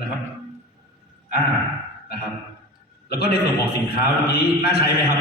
นะครับ อ่านะครับ แล้วก็ในส่วนของสินค้าเมื่อกี้น่าใช้ไหมครับ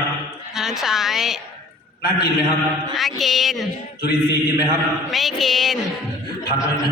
น่าใช้น่ากินไหมครับน่ากินจุลินทรีย์กินไหมครับ ไม่กินพักไว้นะ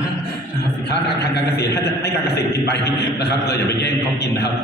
นะครับสินค้าทางการเกษตรถ้าจะให้การเกษตรกินไปนะครับเราอย่าไปแย่งเขากินนะครับ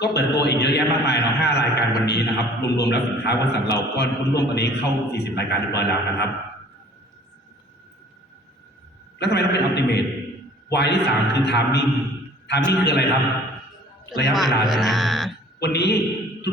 ก็เปิดตัวอีกเยอะแยะมากมายเนาะห้ารายการวันนี้นะครับ รวมๆแล้วสินค้าบริษัทเราก็ทุนร่วมตอนนี้เข้า 40 รายการเรียบร้อยแล้วนะครับ แล้วทำไมต้องเป็น ultimate Y ที่สามคือ timing timing คืออะไรครับ ระยะเวลาใช่ไหมวันนี้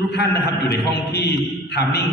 ทุกๆท่านนะครับ อยู่ในห้องที่ timing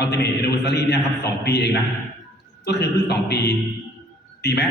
ultimate anniversary เนี่ยครับสองปีเองนะ ก็คือเพิ่งสองปี ดีไหม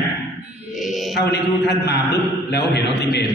ถ้าวันนี้ทุกท่านมาปุ๊บแล้วเห็นอัลติเมท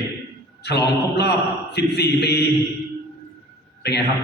ฉลองครบรอบ14ปี เป็นไงครับ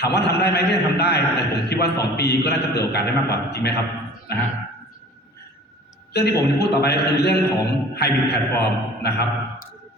ถามว่าทำได้ไหมไม่ได้ทำได้ แต่ผมคิดว่า2ปีก็น่าจะเกิดโอกาสได้มากกว่าจริงไหมครับ นะฮะ เรื่องที่ผมจะพูดต่อไปก็คือเรื่องของ Hybrid Platform นะครับ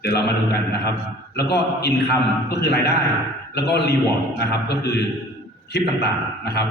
เดี๋ยวเรามาดูกันนะครับ แล้วก็ Income ก็คือรายได้ แล้วก็ Reward นะครับ ก็คือคลิปต่างๆนะครับ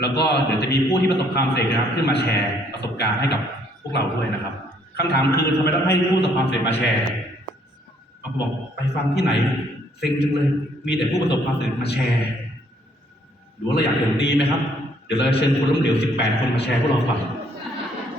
แล้วก็เดี๋ยวจะมีผู้ที่ประสบความสำเร็จนะครับขึ้นมาแชร์ประสบการณ์ให้กับพวกเราด้วยนะครับคำถามคือทำไมต้องให้ผู้ประสบความสำเร็จมาแชร์บางคนบอกไปฟังที่ไหนเซ็งจังเลย มีแต่ผู้ประสบความสำเร็จมาแชร์หรือว่าเราอยากเห็นดีไหมครับ เดี๋ยวเราจะเชิญคนล้มเหลว18 คนมาแชร์พวกเราฟัง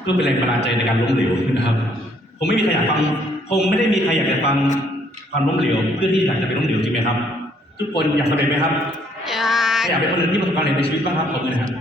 เพื่อเป็นแรงบันดาลใจในการล้มเหลวนะครับคงไม่มีใครอยากฟังคงไม่ได้มีใครอยากจะฟังความล้มเหลวเพื่อที่อยากจะเป็นล้มเหลวจริงไหมครับ ทุกคนอยากสำเร็จไหมครับอยาใครอยากเป็นคนหนึ่งที่ประสบความสำเร็จในชีวิตบ้างครับขอบคุณนะครับ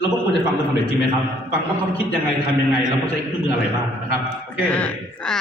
เราก็ควรจะฟังคนสำเร็จจริงไหมครับฟังว่าเขาคิดยังไงทำยังไงแล้วก็ใช้เครื่องมืออะไรบ้างนะครับโอเคอ่าอ่า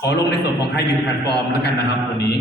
ขอลงในส่วนของไฮบิ t แพลตฟอร์มแล้วกันนะครับวันนี้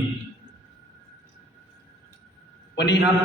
วันนี้ครับ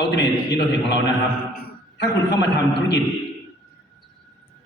Ultimate Innotech ของเรานะครับ ถ้าคุณเข้ามาทำธุรกิจ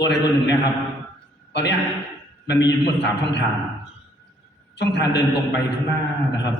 ตัวใดตัวหนึ่งเนะครับ ตอนเนี้ยมันมีทั้งหมดสามช่องทาง ช่องทางเดินตรงไปข้างหน้านะครับ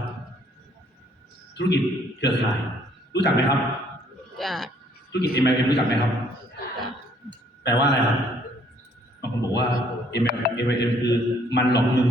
ธุรกิจเครือข่าย รู้จักไหมครับอยากธุรกิจ MLM รู้จักไหมครับ แปลว่าอะไรครับบางคนบอกว่า MLM MLM คือมันหลอกมึง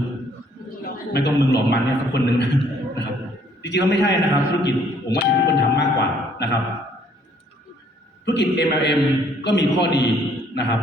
ไม่ก็มึงหลอกมันเนี่ยสักคนหนึ่งนะครับ จริงๆแล้วไม่ใช่นะครับ ธุรกิจผมว่าอยู่ที่คนทำมากกว่านะครับ ธุรกิจ MLM ก็มีข้อดีนะครับ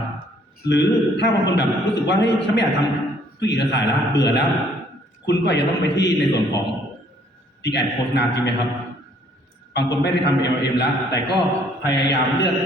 หรือถ้าบางคนแบบรู้สึกว่าเฮ้ยฉันไม่อยากทำธุรกิจเครือข่ายแล้วเบื่อแล้ว คุณก็อาจะต้องไปที่ในส่วนของจิแอดโฆษณาจริงไหมครับ บางคนไม่ได้ทำ MLM แล้ว แต่ก็พยายามเลือก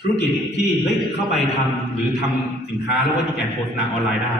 ธุรกิจที่เฮ้ยเข้าไปทำหรือทำสินค้าแล้วก็ยิงแอดโฆษณาออนไลน์ได้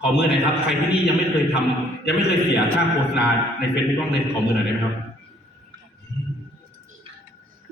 ขอมือหน่อยครับ ใครที่นี่ยังไม่เคยทำยังไม่เคยเสียค่าโฆษณาในเฟซบุ๊กบ้างเลยขอมือหน่อยได้ไหมครับ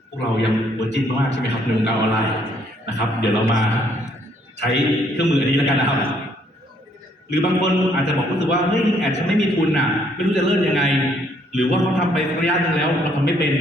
พวกเรายังหัวจิตมากใช่ไหมครับในวงการออนไลน์นะครับ เดี๋ยวเรามา ใช้เครื่องมืออันนี้แล้วกันนะครับ หรือบางคนอาจจะบอกรู้สึกว่าเฮ้ยแอดฉันไม่มีทุนน่ะ ไม่รู้จะเริ่มยังไง หรือว่าเขาทำไประยะหนึงแล้ว เราทำไม่เป็น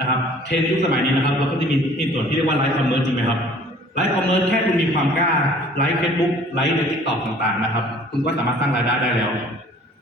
นะครับ เทรนด์ยุคสมัยนี้นะครับ เราก็จะมีมีส่วนที่เรียกว่าไลฟ์คอมเมอร์จริงไหมครับไลฟ์คอมเมอร์แค่คุณมีความกล้าไลฟ์เฟซบุ๊กไลฟ์ในทิกตอกต่างๆนะครับ คุณก็สามารถสร้างรายได้ได้แล้ว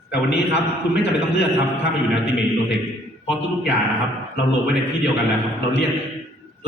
แต่วันนี้ครับคุณไม่จำเป็นต้องเลือกครับ ถ้ามาอยู่ใน Ultimate Innotech เพราะทุกๆอย่างนะครับ เรารวมไว้ในที่เดียวกันแล้วครับเราเรียก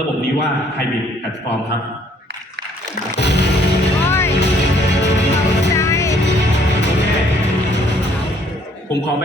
ระบบนี้ว่า Hybrid Platform ครับ ผมขอไป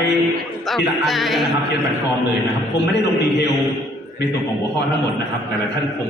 ทีละอันเลยนะครับทีละแพลตฟอร์มเลยนะครับผมไม่ได้ลงดีเทลในส่วนของหัวข้อทั้งหมดนะครับ หลายๆท่านคง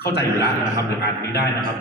เข้าใจอยู่แล้วนะครับหรืออ่านนี้ได้นะครับ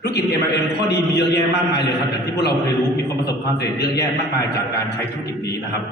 ธุรกิจ MLM ข้อดีมีเยอะแยะมากมายเลยครับอย่างที่พวกเราเคยรู้มีคนประสบความสำเร็จเยอะแยะมากมายจากการใช้ธุรกิจนี้นะครับ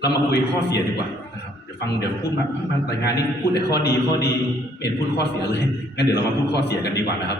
เรามาคุยข้อเสียดีกว่านะครับเดี๋ยวฟังเดี๋ยวพูดมามาแต่งานนี้พูดแต่ข้อดีข้อดีไม่เห็นพูดข้อเสียเลยงั้นเดี๋ยวเรามาพูดข้อเสียกันดีกว่านะครับ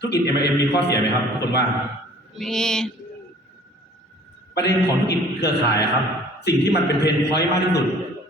ธุรกิจ MLM มีข้อเสียไหมครับทุกคนว่ามี ประเด็นของธุรกิจเครือข่ายอะครับ สิ่งที่มันเป็นเพนพอยต์มากที่สุด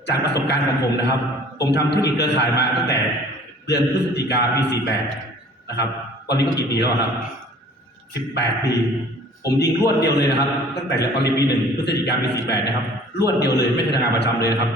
จากประสบการณ์ของผมนะครับ ผมทำธุรกิจเครือข่ายมาตั้งแต่เดือนพฤศจิกาปี 48 นะครับ ตอนนี้ก็กี่ปีแล้วครับ 18 ปี ผมยิงรวดเดียวเลยนะครับ ตั้งแต่ตอนเรียนปีหนึ่งพฤศจิกาปี 48 นะครับ รวดเดียวเลยไม่เคยทำงานประจำเลยนะครับ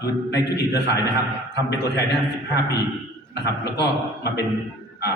อยู่ในธุรกิจเครือข่ายนะครับทำเป็นตัวแทนเนี่ย15 ปีนะครับ แล้วก็มาเป็น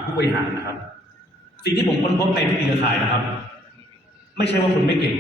ผู้บริหารนะครับ สิ่งที่ผมค้นพบในธุรกิจเครือข่ายนะครับ ไม่ใช่ว่าคุณไม่เก่ง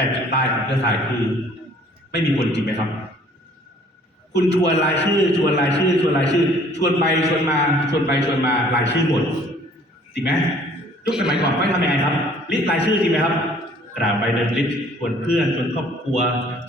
แต่จุดตายของเครือข่ายคือ ไม่มีคนจริงไหมครับ คุณชวนรายชื่อ ชวนรายชื่อ ชวนรายชื่อ ชวนไปชวนมา ชวนไปชวนมารายชื่อหมดจริงไหมยุคสมัยก่อนไม่ทำยังไงครับลิสต์รายชื่อจริงไหมครับกระดาษใบเดินลิสต์ชวนเพื่อนชวนครอบครัว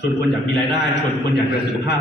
ชวนคนอยากมีรายได้ชวนคนอยากดูแลสุขภาพ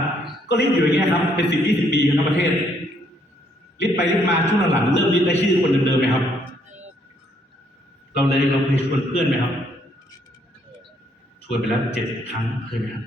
ก็ลิสต์อยู่อย่างเงี้ยครับเป็นสิบยี่สิบปีทั้งประเทศลิสต์ไปลิสต์มาช่วงหลังเริ่มลิสต์รายชื่อคนเดิมๆไหมครับ เราเลยเราเคยชวนเพื่อนไหมครับ วนไปแล้วเจ็ดครั้งเคยไหมครับ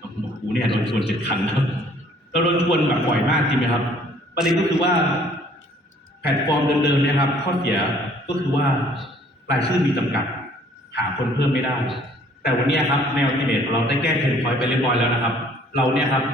บางคนบอกกูเนี่ยโดนชวนเจ็ดครั้งครับเราโดนชวนแบบบ่อยมากจริงไหมครับ ประเด็นก็คือว่า แพลตฟอร์มเดิมๆเนี่ยครับ ข้อเสียก็คือว่ารายชื่อมีจำกัด หาคนเพิ่มไม่ได้ แต่วันนี้ครับในอัลติเมทเราได้แก้เพนพอยต์ไปเรียบร้อยแล้วนะครับ เราเนี่ยครับ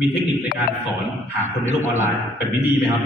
มีเทคนิคในการสอนหาคนในโลกออนไลน์แบบนี้ดีไหมครับ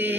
ดี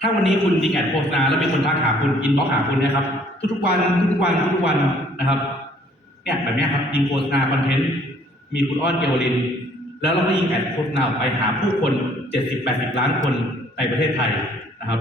ถ้าวันนี้คุณยิงแอดโฆษณาแล้วมีคนทักหาคุณอินบ็อกหาคุณเนะครับ ทุกๆวันทุกๆวันทุกๆวันนะครับ เนี่ยแบบเนี้ยครับยิงโฆษณาคอนเทนต์มีคุณอ้อนเกวลิน แล้วเราก็ยิงแอดโฆษณาออกไปหาผู้คน 70-80 ล้านคนในประเทศไทยนะครับ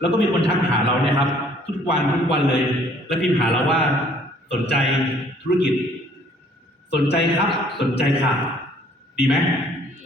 แล้วก็มีคนทักหาเราเนี่ยครับ ทุกวันทุกวันเลย แล้วพิมพ์หาเราว่าสนใจธุรกิจ สนใจครับ สนใจค่ะ ดีไหม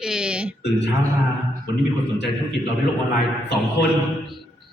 เอตื่นเช้ามาวันนี้มีคนสนใจธุรกิจเราในโลกออนไลน์สองคน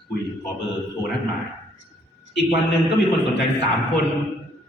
คุยขอเบอร์โทรนัดหมายอีกวันหนึ่งก็มีคนสนใจสามคน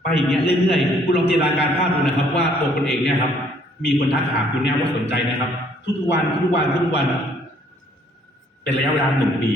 ไปอย่างเงี้ยเรื่อยๆคุณลองจินตนาการภาพดูนะครับ ว่าตัวคุณเองเนี่ยครับ มีคนทักหาคุณเนี่ยว่าสนใจนะครับ ทุกๆวันทุกๆวันทุกๆวัน เป็นระยะเวลาหนึ่งปี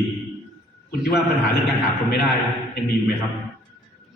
คุณคิดว่าปัญหาเรื่องการหาคนไม่ได้ยังมีอยู่ไหมครับ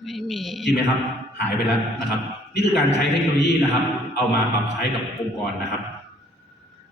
ไม่มีจริงไหมครับ หายไปแล้วนะครับ นี่คือการใช้เทคโนโลยีนะครับ เอามาปรับใช้กับองค์กรนะครับ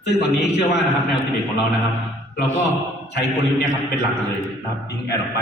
ซึ่งตอนนี้เชื่อว่านะครับแนวติเดของเรานะครับ เราก็ใช้กลยุทธ์เนี่ยครับเป็นหลักเลยนะครับยิงแอดออกไป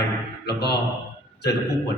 แล้วก็เจอกับผู้คน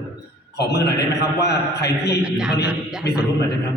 ขอมือหน่อยได้ไหมครับ ว่าใครที่อยู่เท่านี้มีส่วนร่วมหน่อยได้ไหมครับ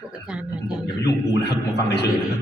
พวกอาจารย์หน่อยผมอาจารย์อย่าไปยุ่งกับกูนะครับมาฟังเลยเฉยๆนะครับ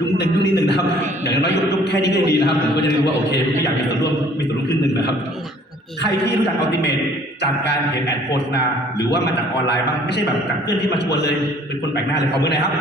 ยุ่งหนึ่งยุ่งนิดหนึ่งนะครับ อย่างน้อยยกยกแค่นี้ก็ยังดีนะครับผมก็จะรู้ว่าโอเคผมอยากมีส่วนร่วมมีส่วนร่วมครึ่งหนึ่งนะครับหลักเมื่อกี้ใครที่รู้จักอัลติเม e จากการเห็นแอดโฆษณาหรือว่ามาจากออนไลน์บ้างไม่ใช่แบบจากเพื่อนที่มาชวนเลย เป็นคนแปลกหน้าเลยขอมือหน่อยครับ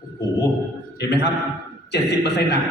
โอ้โหเห็นไหมครับเจ็ดสิบเปอร์เซ็นต์ะ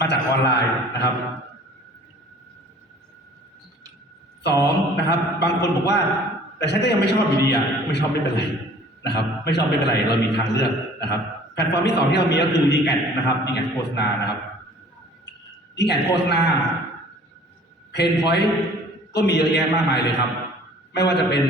มาจากออนไลน์นะครับ สองนะครับ บางคนบอกว่า แต่ฉันก็ยังไม่ชอบอยู่ดีอะไม่ชอบไม่เป็นไรนะครับ ไม่ชอบไม่เป็นไรเรามีทางเลือกนะครับ แพลตฟอร์มที่สองที่เรามีก็คือยิงแอดนะครับยิงแอดโฆษณานะครับยิงแอดโฆษณาเพนพอยต์ก็มีเยอะแยะมากมายเลยครับ ไม่ว่าจะเป็น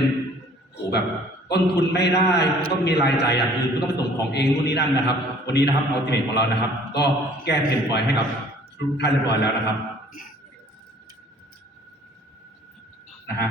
โอ้แบบต้นทุนไม่ได้ต้องมีรายจ่ายอย่างอื่นต้องไปส่งของเองนู่นนี่นั่นนะครับ วันนี้นะครับเอัลติเมทของเรานะครับ ก็แก้เพนพอยต์ให้กับทุกท่านเรียบร้อยแล้วนะครับ นะฮะ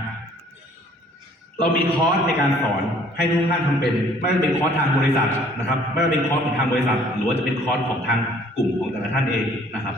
เรามีคอร์สในการสอนให้ทุกท่านทำเป็น ไม่ว่าเป็นคอร์สทางบริษัทนะครับ ไม่ว่าเป็นคอร์สของทางบริษัท หรือว่าจะเป็นคอร์สของทางกลุ่มของแต่ละท่านเองนะครับ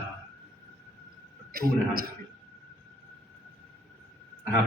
สักครู่นะครับนะครับ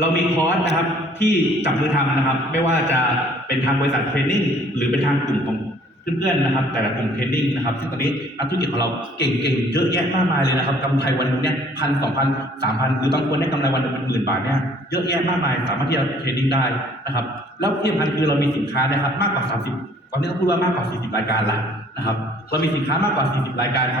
เรามีคอร์สนะครับที่จับมือทำนะครับ ไม่ว่าจะเป็นทางบริษัทเทรนนิ่งหรือเป็นทางกลุ่มของ เพื่อนๆนะครับ แต่ละกลุ่มเทรนนิ่งนะครับซึ่งตอนนี้นักธุรกิจของเราเก่งๆเยอะแยะมากมายเลยนะครับกำไรวันนึงเนี่ยพันสองพันสามพันหรือบางคนได้กำไรวันหนึงเป็นหมื่นบาทเนี่ยเยอะแยะมากมาย สามารถที่จะเทรดดิ้งได้นะครับ แล้วที่สำคัญคือเรามีสินค้านะครับ มากกว่า 30 ตอนนี้ต้องพูดว่ามากกว่า 40 รายการละนะครับเรามีสินค้ามากกว่า 40 รายการค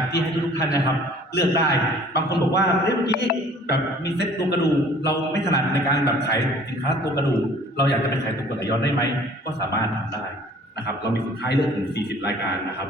รับที่ให้ทุกท่านนะครับ เลือกได้ บางคนบอกว่าเฮ้ยเมื่อกี้แบบมีเซ็ตตัวกระดูกเราไม่ถนัดในการแบบขายสินค้าตัวกระดูกเราอยากจะไปขายตัวกดไหลย้อนได้ไหมก็สามารถทำได้ นะครับ เรามีสินค้าเลือกถึง 40 รายการนะครับ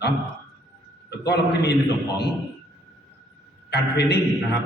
เนาะแล้วก็เราก็จะมีในส่วนของการเทรนนิ่งนะครับ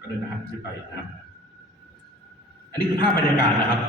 ก็เลยนะครับขึ้นไปนะครับ อันนี้คือภาพบรรยากาศนะครับ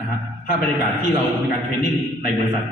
นะฮะภาพบรรยากาศที่เรามีการเทรนนิ่งในบริษัท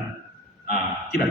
อ่าที่แบบ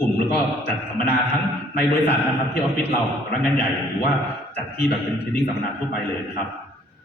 กลุ่มแล้วก็จัดสัมมนาทั้งในบริษัทนะครับที่ออฟฟิศเราพนักงานใหญ่หรือว่าจัดที่แบบเป็นเทรนนิ่งสัมมนาทั่วไปเลยนะครับ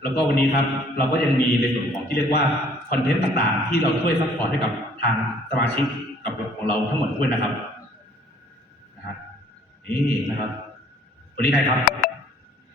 แล้วก็วันนี้ครับเราก็ยังมีในส่วนของที่เรียกว่าคอนเทนต์ต่างๆ ที่เราช่วยซัพพอร์ตให้กับทางสมาชิกกับของเราทั้งหมดด้วยนะครับนะฮะนี่นะครับคนนี้ใครครับ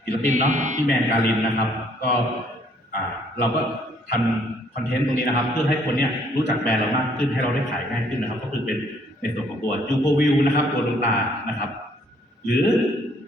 ศิลปินเนาะพี่แมนการินนะครับ ก็อ่าเราก็ทำคอนเทนต์ตรงนี้นะครับ เพื่อให้คนเนี่ยรู้จักแบรนด์เรามากขึ้นให้เราได้ขายง่ายขึ้นนะครับ ก็คือเป็นในส่วนของตัวยูโกวิวนะครับ ตัวดวงตานะครับ หรือ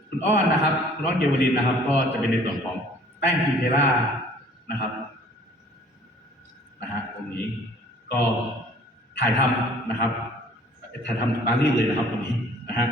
คุณอ้อนนะครับคุณอ้อนเกวลินนะครับ ก็จะเป็นในส่วนของ แป้งฟิวเทล่านะครับนะฮะตรงนี้ก็ถ่ายทำนะครับถ่ายทำจากปารีสเลยนะครับตรงนี้นะฮะ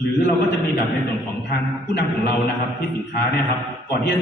หรือเราก็จะมีแบบในส่วนของทางผู้นำของเรานะครับ ที่สินค้าเนี่ยครับ ก่อนที่จะ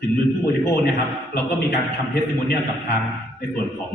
ถึงมือผู้บริโภคเนี่ยครับ เราก็มีการทำเทสติโมเนียกับทางในส่วนของ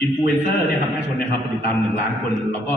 อินฟลูเอนเซอร์เนี่ยครับแม่ชนนี่ยครับติดตามหนึ่งล้านคนเราก็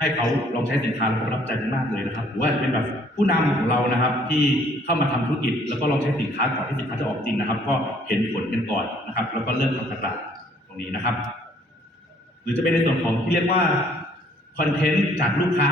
ให้เขาลองใช้สินค้าแล้วก็ประทับใจมากเลยนะครับ หรือว่าเป็นแบบผู้นำของเรานะครับ ที่เข้ามาทำธุรกิจ แล้วก็ลองใช้สินค้าก่อนที่สินค้าจะออกจริงนะครับ ก็เห็นผลกันก่อนนะครับ แล้วก็เริ่มทำตลาดตรงนี้นะครับ หรือจะเป็นในส่วนของที่เรียกว่าคอนเทนต์จากลูกค้า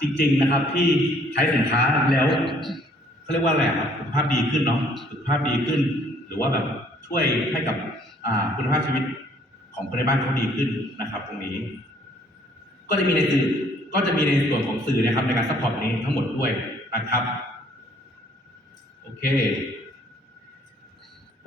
จริง ๆนะครับ ที่ใช้สินค้าแล้วเขาเรียกว่าอะไรครับสุขภาพดีขึ้นเนาะสุขภาพดีขึ้น หรือว่าแบบช่วยให้กับคุณภาพชีวิตของคนในบ้านเขาดีขึ้นนะครับ ตรงนี้ ก็จะมีในสื่อ ก็จะมีในส่วนของสื่อนะครับในการซัพพอร์ตนี้ทั้งหมดด้วยนะครับ โอเค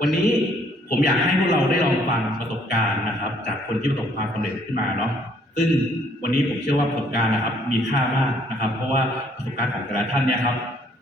วันนี้ผมอยากให้พวกเราได้ลองฟังประสบการณ์นะครับ จากคนที่ประสบความสำเร็จขึ้นมาเนาะซึ่งวันนี้ผมเชื่อว่าประสบการณ์นะครับ มีค่ามากนะครับ เพราะว่าประสบการณ์ของแต่ละท่านเนี่ยครับ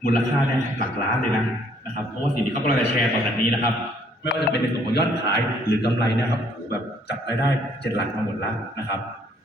มูลค่าเนี่ยหลักล้านเลยนะนะครับ เพราะว่าสิ่งที่เขากำลังจะแชร์ต่อจากนี้นะครับ ไม่ว่าจะเป็นในส่วนของยอดขายหรือกำไรนะครับโหแบบจับรายได้เจ็ดหลักมาหมดแล้วนะครับ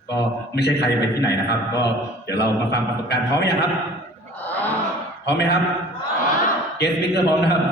ก็ไม่ใช่ใครไปที่ไหนนะครับ ก็เดี๋ยวเรามาฟังประสบการณ์พร้อมไหมยังครับพร้อมไหมครับเกสปิเกอร์พร้อมนะครับ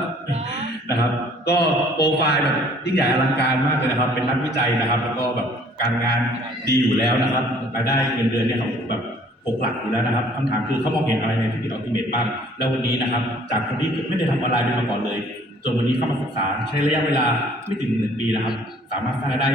นะครับ ก็โปรไฟล์แบบยิ่งใหญ่อลังการมากเลยนะครับ เป็นนักวิจัยนะครับ แล้วก็แบบการงานดีอยู่แล้วนะครับรายได้เงินเดือนเนี่ยเขาแบบหกหลักอยู่แล้วนะครับคำถามคือเขามองเห็นอะไรในธุรกิจอัลติเมทบ้าง แล้ววันนี้นะครับ จากคนที่ไม่ได้ทำออนไลน์มาก่อนเลยจนวันนี้เข้ามาศึกษาใช้ระยะเวลาไม่ถึงหนึ่งปีนะครับ สามารถสร้างรายได้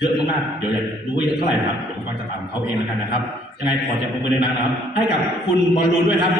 เยอะมากๆเดี๋ยวอยากรู้ว่าเยอะเท่าไหร่นะครับผมก็จะตามเขาเองแล้วกันนะครับ ยังไงขอเสียงปรบมือดังๆนะครับ ให้กับคุณบอลลูนด้วยครับ